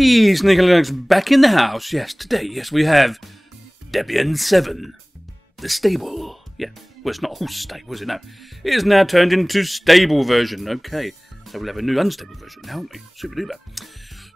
Hey, Sneaky Linux back in the house. Yes, today, yes, we have Debian 7, the stable. Yeah, well, it's not horse stable, is it? No. It is now turned into stable version. Okay, so we'll have a new unstable version now, won't we? Super duper.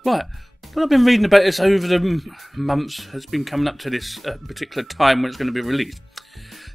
Right, when I've been reading about this over the months, has been coming up to this uh, particular time when it's going to be released.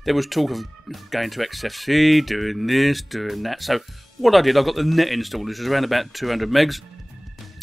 There was talk of going to XFC, doing this, doing that. So what I did, I got the net installed, which is around about 200 megs,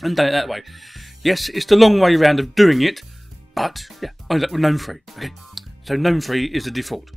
and done it that way. Yes, it's the long way round of doing it, but yeah, I up with GNOME free. Okay, so GNOME free is the default.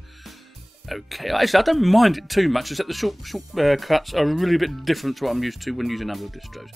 Okay, actually, I don't mind it too much, except the short, short uh, cuts are really a bit different to what I'm used to when using other distros.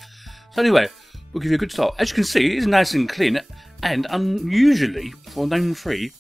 So anyway, we'll give you a good start. As you can see, it's nice and clean, and unusually for GNOME free,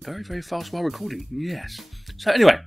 very very fast while recording. Yes. So anyway,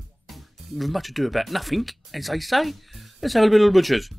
with much ado about nothing, as I say, let's have a little bit of butchers.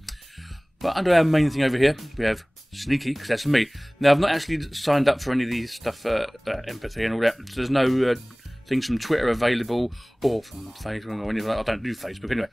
But under our main thing over here, we have Sneaky, because that's me. Now, I've not actually signed up for any of these stuff, uh, uh, empathy and all that. So there's no uh, things from Twitter available or from Facebook or anything. Like that. I don't do Facebook anyway.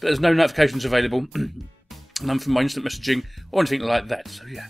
But there's no notifications available. None from my instant messaging or anything like that. So yeah.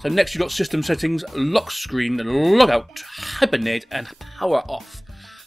So next you've got system settings, lock screen, log out, hibernate, and power off.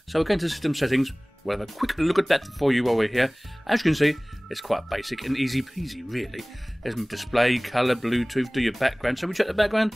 So we're going to system settings. We'll have a quick look at that for you while we're here. As you can see, it's quite basic and easy peasy, really. There's display, colour, Bluetooth, do your background. So we check the background?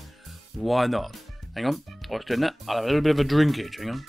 Why not? Hang on, whilst doing that, I'll have a little bit of a drinkage. Hang on.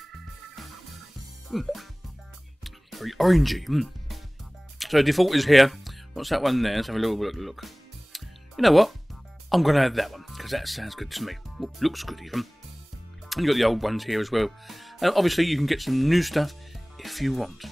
Mm. Very orangey. Mm. So default is here. What's that one there? Let's have a little look. look. You know what? I'm going to have that one because that sounds good to me. Well, looks good even. And you've got the old ones here as well. And obviously, you can get some new stuff if you want.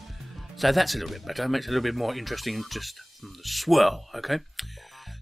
So that's a little bit better. Makes it a little bit more interesting just from the swirl, okay?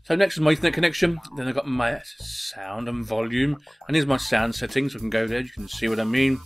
So next is my Ethernet connection. Then I've got my sound and volume. And here's my sound settings. I can go there. You can see what I mean.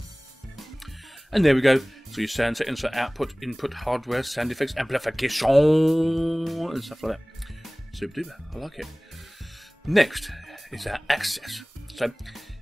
And there we go. So your sound settings for output, input, hardware, sound effects, amplification, and stuff like that. Super duper. I like it. Next is our access. So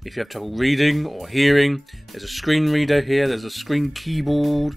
if you have trouble reading or hearing, there's a screen reader here, there's a screen keyboard,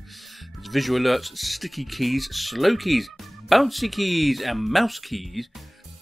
visual alerts, sticky keys, slow keys, bouncy keys, and mouse keys.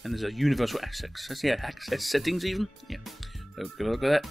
And there's a universal access. See access settings even. Yeah. So a look at that.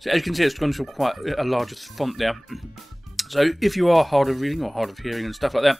So as you can see, it's gone to quite a larger font there. So if you are hard of reading or hard of hearing and stuff like that,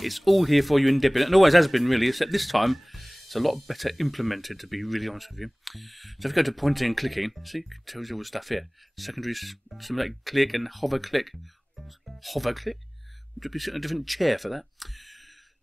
it's all here for you in Debian. And always has been really, except this time it's a lot better implemented, to be really honest with you. So if you go to pointing and clicking, see, it tells you all the stuff here. Secondary, like click and hover click. Hover click? Would be sitting in a different chair for that.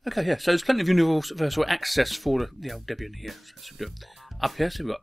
Okay, yeah, so there's plenty of universal access for the, old Debian here. So do it. Up here, so we've got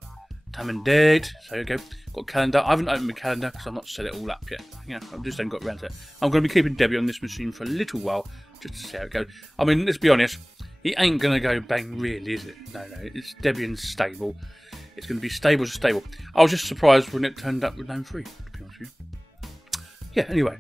time and date. So you go. Got calendar. I haven't opened my calendar because I've not set it all up yet. Know, I've just haven't got around to it. I'm going to be keeping Debian on this machine for a little while just to see how it goes. I mean, let's be honest. It ain't going to go bang really, is it? No, no. It's Debian stable. It's going to be stable to stable. I was just surprised when it turned up with GNOME free, to be honest with you. Yeah, anyway.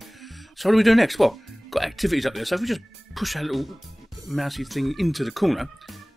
So what do we do next? Well, got activities up there. So if we just push our little mousy thing into the corner,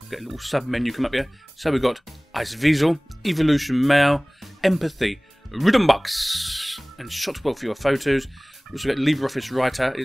get a little sub menu come up here. So we've got Iceweasel, Evolution Mail, Empathy, Rhythmbox, and Shotwell for your photos. We've also got LibreOffice Writer.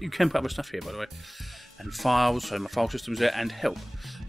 You can put other stuff here, by the way and files, so my file system's there, and help.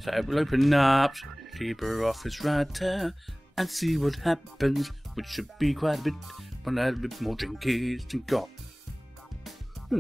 So we'll open up LibreOffice Writer and see what happens, which should be quite a bit, add a bit more drinkies to go. Hmm.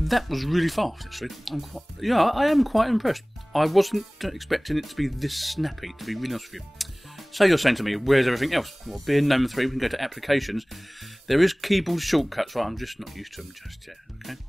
That was really fast, actually. I'm quite, yeah, I am quite impressed. I wasn't expecting it to be this snappy, to be really honest with you. So you're saying to me, where's everything else? Well, being GNOME 3, we can go to applications. There is keyboard shortcuts, right? I'm just not used to them just yet, okay?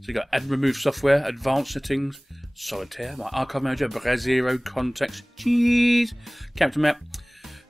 So you got add remove software, advanced settings, solitaire, my archive manager, Brasero, context, Cheese, character map,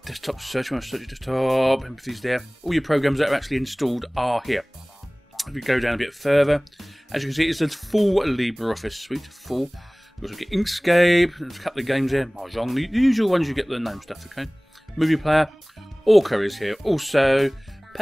desktop search, my search desktop, empathy's there. All your programs that are actually installed are here. If we go down a bit further, as you can see, it's a full LibreOffice suite, full. We also get Inkscape, there's a couple of games here, Mahjong, the usual ones you get the name stuff, okay? Movie player, Orca is here. Also,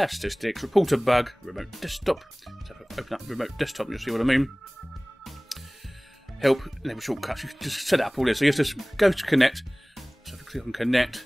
statistics, report a bug, remote desktop. So open up remote desktop, you'll see what I mean. Help, enable shortcuts. You can just set up all this. So you have to go to connect. So if you click on connect,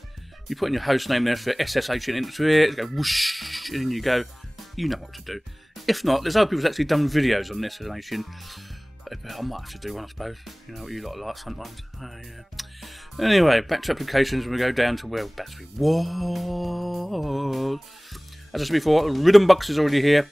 you put in your host name there for SSH into it, go whoosh, and you go. You know what to do. If not, there's other people who's actually done videos on this animation. I might have to do one, I suppose. You know what you lot like sometimes. Oh, yeah. Anyway, back to applications, and we go down to where battery was. As I said before, Rhythmbox is already here.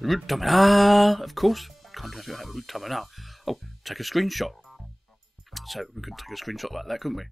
Root terminal, of course. Can't do anything without root terminal. Oh, take a screenshot. So we could take a screenshot like that, couldn't we?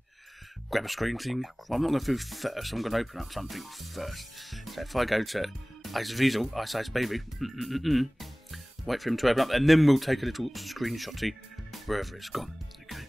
Grab a screen thing. Well, I'm not going to do first. I'm going to open up something first. So if I go to Iceweasel, Ice Ice Baby, mm -mm -mm wait for him to open up, and then we'll take a little screenshotty wherever it's gone. Okay.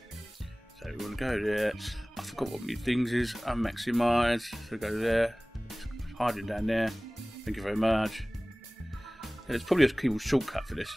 So we want to go there. I forgot what new things is. Unmaximize. So go there. It's hiding down there. Thank you very much. There's probably a keyboard shortcut for this.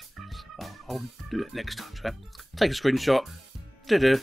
I'll, do it next time. So take a screenshot. Da -da,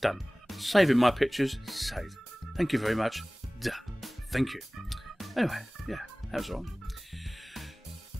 done. Saving my pictures. Save. Thank you very much. Done. Thank you. Anyway, yeah, that's all.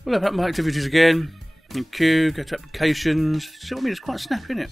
We'll open up my activities again. Thank you. Go to applications. See what I mean? It's quite snappy, isn't it?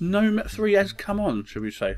Gnome 3 has come on, shall we say.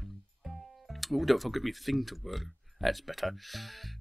We'll do it if I thing to work. That's better.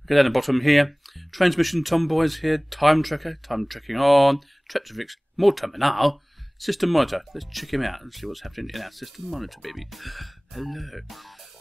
Go down the bottom here. Transmission Tomboy's here. Time tracker. Time tracking on. Treptovix. More terminal. System monitor. Let's check him out and see what's happening in our system monitor, baby. Hello.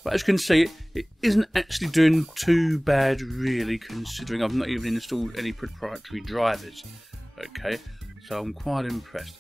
But as you can see, it isn't actually doing too bad, really, considering I've not even installed any proprietary drivers. Okay, so I'm quite impressed.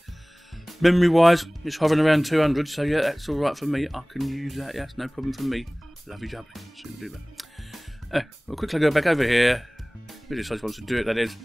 Memory wise, it's hovering around 200, so yeah, that's alright for me. I can use that, yes, no problem for me. Lovely jubbly, soon do that. Uh, we'll quickly go back over here. Really decides wants to do it, that is.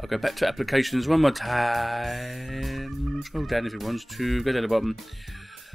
I'll go back to applications one more time. Scroll down if it wants to. Go down the bottom.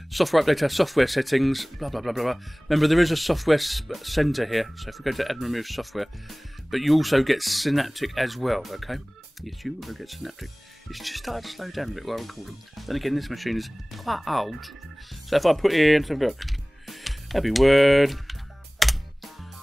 Software updater, uh, software settings, blah, blah, blah, blah, blah. Remember, there is a software uh, center here. So if we go to add and remove software, but you also get Synaptic as well, okay? Yes, you will get Synaptic. It's just started to slow down a bit while calling. Then again, this machine is quite old. So if I put in, so look, AbiWord,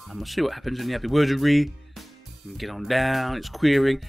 and we'll see what happens in the happy wordery. And get on down, it's querying.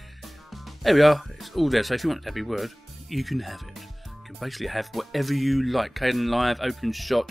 There we are, it's all there. So if you want AbiWord, you can have it. Can basically have whatever you like. Kdenlive, Open Shot,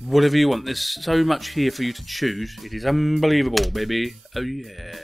whatever you want. There's so much here for you to choose. It is unbelievable, baby. Oh yeah.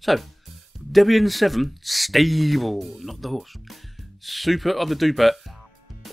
So, Debian 7, stable, not the horse. Super of the duper.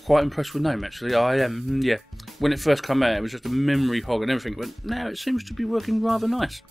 Quite impressed with GNOME, actually. I am, mm, yeah. When it first came out, it was just a memory hog and everything, but now it seems to be working rather nice.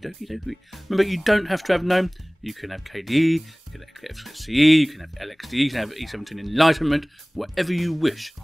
Dokey dokey. Remember, you don't have to have Gnome. You can have KDE, you can have FCE, you can have LXDE, you can have E17 Enlightenment, whatever you wish.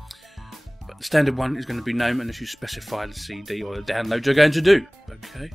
But the standard one is going to be Gnome unless you specify the CD or the download you're going to do. Okay,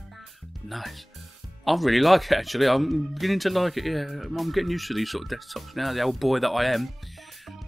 nice. I really like it actually. I'm beginning to like it. Yeah, I'm getting used to these sort of desktops now. The old boy that I am.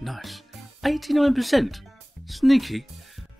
Nice. 89%. Sneaky.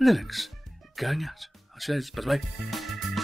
Linux. Going out. I'll see you later. Bye bye.